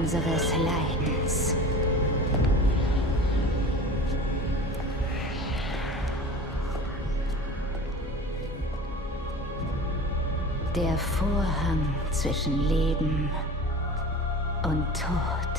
unseres Leidens. Der Vorhang zwischen Leben und Tod.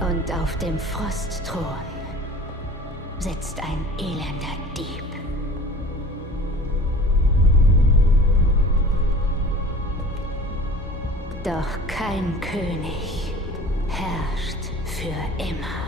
Und auf dem Frostthron sitzt ein elender Dieb. Doch kein König herrscht für immer.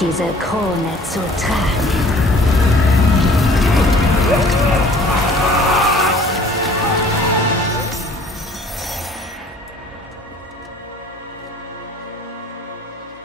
Diese Krone zu tragen.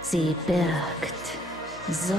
Sie birgt so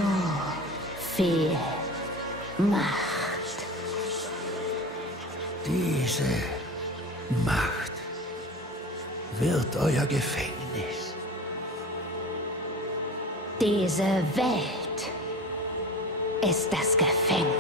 ist das Gefängnis.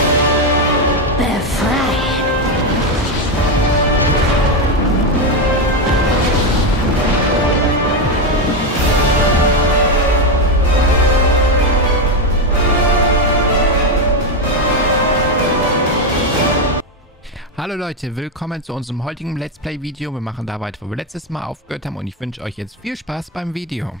Hallo Leute, willkommen zu unserem heutigen Let's Play Video. Wir machen da weiter, wo wir letztes Mal aufgehört haben und ich wünsche euch jetzt viel Spaß beim Video.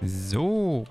So.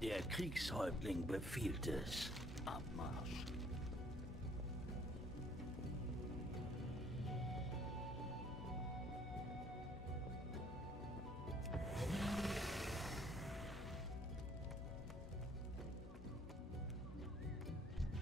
Der Kriegshäuptling befiehlt es. Abmarsch.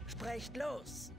Sprecht los!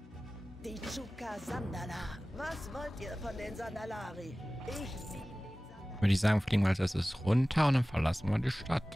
Die Chuka Sandala. Was wollt ihr von den Sandalari? Ich Würde ich sagen, fliegen wir als erstes runter und dann verlassen wir die Stadt.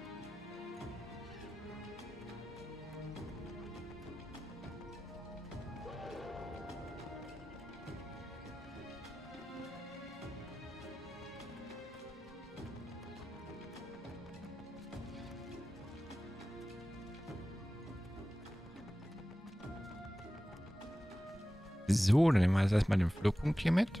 So, dann nehmen wir jetzt erstmal den Flugpunkt hier mit.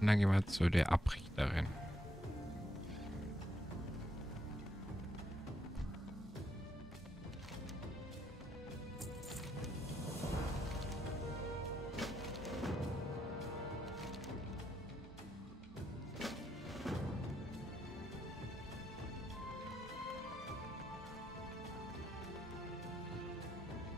Und dann gehen wir zu der Abrichterin.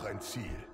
Noch ein Ziel.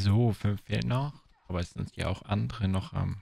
So, fünf fehlen noch. Aber es sind ja auch andere noch am...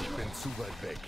Ich bin zu weit weg.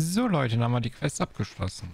So Leute, dann haben wir die Quest abgeschlossen.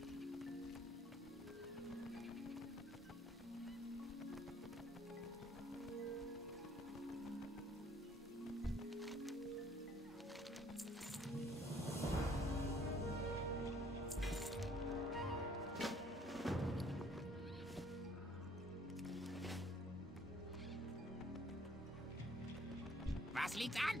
Was liegt an?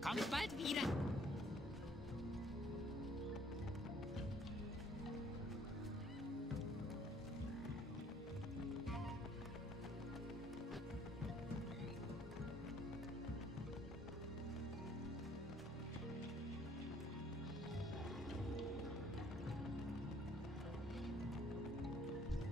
Kommt bald wieder.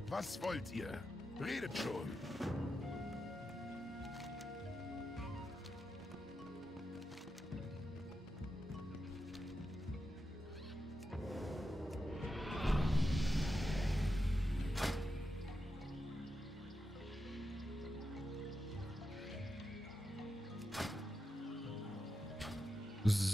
Was wollt ihr? Redet schon.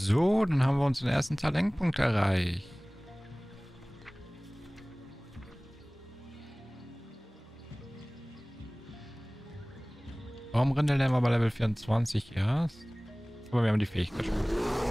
So, dann haben wir unseren ersten Talentpunkt erreicht. Warum Rindel lernen wir bei Level 24 erst? Aber wir haben die Fähigkeit schon.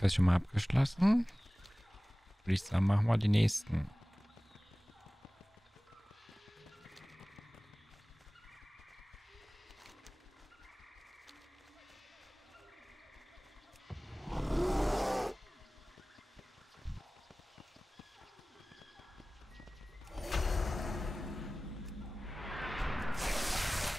Quest schon mal abgeschlossen. Würde ich sagen, machen wir die nächsten.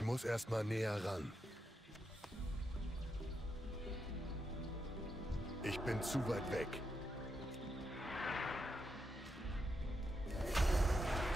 Ich muss erstmal näher ran. Ich bin zu weit weg.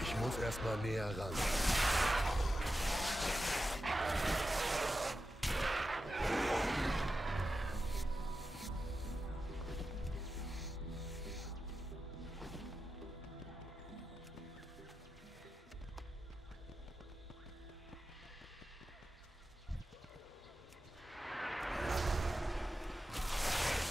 Ich muss erstmal näher ran.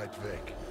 Weit weg.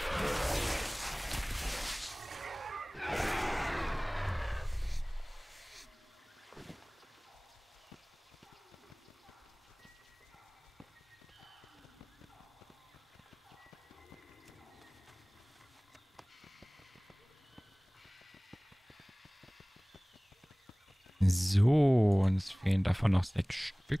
So, uns fehlen davon noch sechs Stück.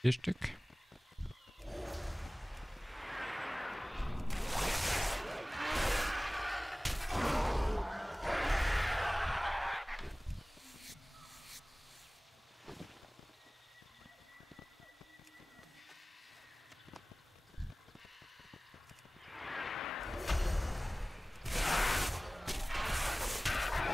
Vier Stück.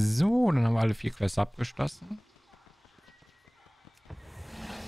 So, dann haben alle vier Quests abgeschlossen.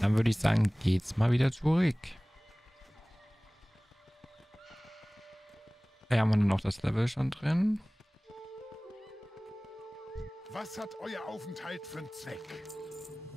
Dann würde ich sagen, geht's mal wieder zurück. Da haben wir noch das Level schon drin. Was hat euer Aufenthalt für einen Zweck?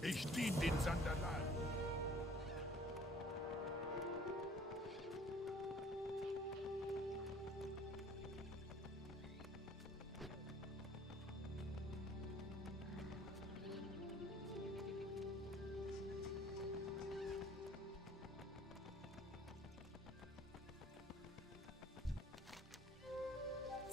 Ich diene den Sandalaren.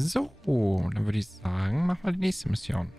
So, dann würde ich sagen, machen wir die nächste Mission.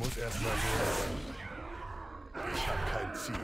Ich muss erstmal nur. Ich habe kein Ziel.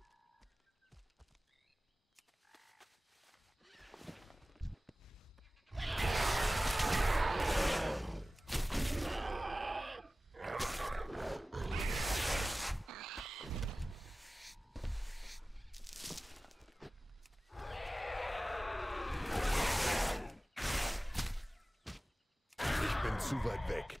Ich bin weit weg.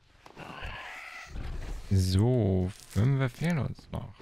So, fünf fehlen uns noch.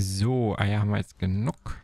So, Eier haben wir jetzt genug.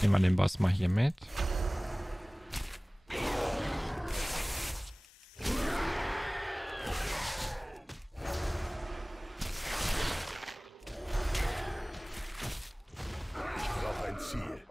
Nehmen wir den Boss mal hier mit. Ich brauche ein Ziel.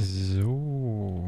So.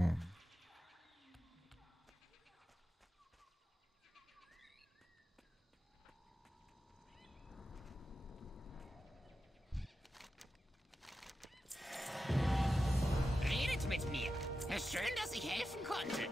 Redet mit mir. Schön, dass ich helfen konnte.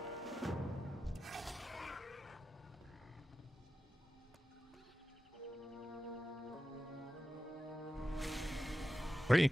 Ui.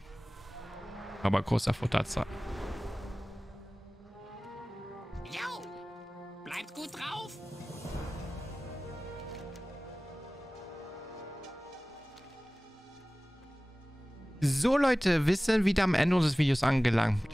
Aber großer Futterzahl. Leute, wir sind wieder am Ende unseres Videos angelangt.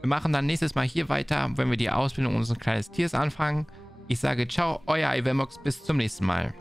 Wir machen dann nächstes Mal hier weiter, wenn wir die Ausbildung unseres kleinen Tiers anfangen. Ich sage ciao, euer Ivermox, bis zum nächsten Mal.